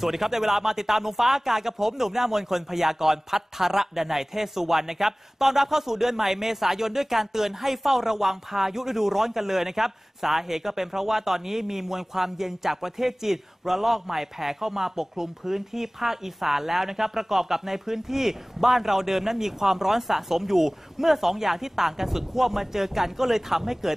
สวัสดีครับ ในเวลามาติดตามลมฟ้าอากาศกับผมหนุ่มหน้ามนคนพยากรณ์พัทรดนัยเทศสุวรรณนะครับตอนรับเข้าสู่เดือนใหม่เมษายนด้วยการเตือนให้เฝ้าระวังพายุฤดูร้อนกันเลยนะครับ สาเหตุก็เป็นเพราะว่าตอนนี้มีมวลความเย็นจากประเทศจีนระลอกใหม่แผ่เข้ามาปกคลุมพื้นที่ภาคอีสานแล้วนะครับ ประกอบกับในพื้นที่บ้านเราเดิมนั้นมีความร้อนสะสมอยู่ เมื่อสองอย่างที่ต่างกันสุดขั้วมาเจอกัน ก็เลยทำให้เกิด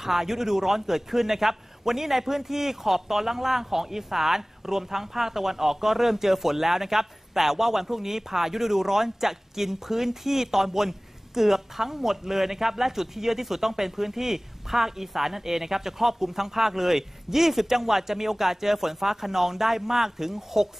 พายุฤดูร้อนเกิดขึ้นนะครับ วันนี้ในพื้นที่ขอบตอนล่างๆของอีสาน รวมทั้งภาคตะวันออกก็เริ่มเจอฝนแล้วนะครับ แต่ว่าวันพรุ่งนี้พายุฤดูร้อนจะกินพื้นที่ตอนบนเกือบทั้งหมดเลยนะครับ และจุดที่เยอะที่สุดต้องเป็นพื้นที่ภาคอีสานนั่นเองนะครับ จะครอบคลุมทั้งภาคเลย 20 จังหวัดจะมีโอกาสเจอฝนฟ้าขนองได้มากถึง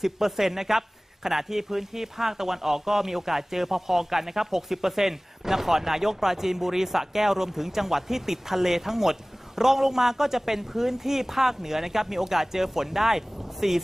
60%นะครับขณะที่พื้นที่ภาคตะวันออกก็มีโอกาสเจอพอๆกันนะครับ 60%นครนายกปราจีนบุรีสระแก้วรวมถึงจังหวัดที่ติดทะเลทั้งหมด รองลงมาก็จะเป็นพื้นที่ภาคเหนือนะครับ มีโอกาสเจอฝนได้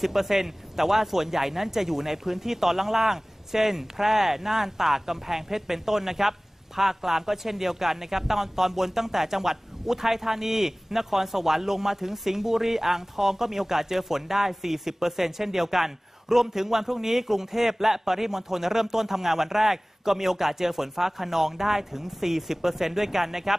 40%แต่ว่าส่วนใหญ่นั้นจะอยู่ในพื้นที่ตอนล่างๆ เช่น แพร่ น่าน ตาก กำแพงเพชร เป็นต้นนะครับ ภาคกลางก็เช่นเดียวกันนะครับตอนตอนบนตั้งแต่จังหวัดอุทัยธานี นครสวรรค์ลงมาถึงสิงห์บุรี อ่างทอง ก็มีโอกาสเจอฝนได้ 40%เช่นเดียวกัน รวมถึงวันพรุ่งนี้กรุงเทพและปริมณฑลเริ่มต้นทำงานวันแรก ก็มีโอกาสเจอฝนฟ้าขนองได้ถึง 40%ด้วยกันนะครับ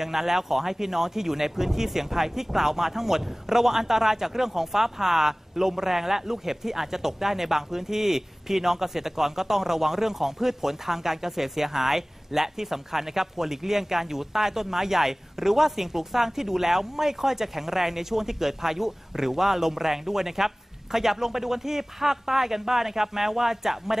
ดังนั้นแล้วขอให้พี่น้องที่อยู่ในพื้นที่เสี่ยงภัยที่กล่าวมาทั้งหมด ระวังอันตรายจากเรื่องของฟ้าผ่า ลมแรงและลูกเห็บที่อาจจะตกได้ในบางพื้นที่ พี่น้องเกษตรกรก็ต้องระวังเรื่องของพืชผลทางการเกษตรเสียหาย และที่สำคัญนะครับควรหลีกเลี่ยงการอยู่ใต้ต้นไม้ใหญ่ หรือว่าสิ่งปลูกสร้างที่ดูแล้วไม่ค่อยจะแข็งแรงในช่วงที่เกิดพายุ หรือว่าลมแรงด้วยนะครับขยับลงไปดูกันที่ภาคใต้กันบ้างนะครับ แม้ว่าจะไม่ไ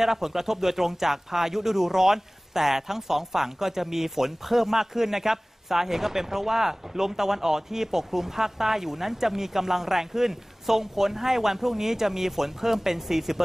ด้รับผลกระทบโดยตรงจากพายุฤดูร้อน แต่ทั้งสองฝั่งก็จะมีฝนเพิ่มมากขึ้นนะครับ สาเหตุก็เป็นเพราะว่าลมตะวันออกที่ปกคลุมภาคใต้อยู่นั้นจะมีกำลังแรงขึ้น ส่งผลให้วันพรุ่งนี้จะมีฝนเพิ่มเป็น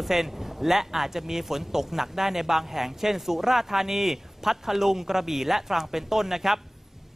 40%และอาจจะมีฝนตกหนักได้ในบางแห่ง เช่น สุราษฎร์ธานี พัทลุงกระบี่และตรังเป็นต้นนะครับ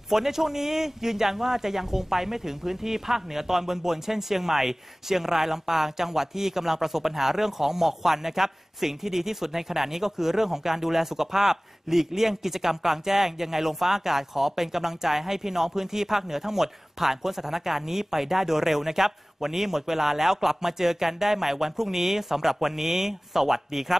ฝนในช่วงนี้ยืนยันว่าจะยังคงไปไม่ถึงพื้นที่ภาคเหนือตอนบนๆเช่นเชียงใหม่ เชียงรายลำปางจังหวัดที่กำลังประสบปัญหาเรื่องของหมอกควันนะครับสิ่งที่ดีที่สุดในขณะนี้ก็คือเรื่องของการดูแลสุขภาพ หลีกเลี่ยงกิจกรรมกลางแจ้ง ยังไงลมฟ้าอากาศขอเป็นกำลังใจให้พี่น้องพื้นที่ภาคเหนือทั้งหมด ผ่านพ้นสถานการณ์นี้ไปได้โดยเร็วนะครับวันนี้หมดเวลาแล้วกลับมาเจอกันได้ใหม่วันพรุ่งนี้สำหรับวันนี้ สวัสดีครั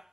บ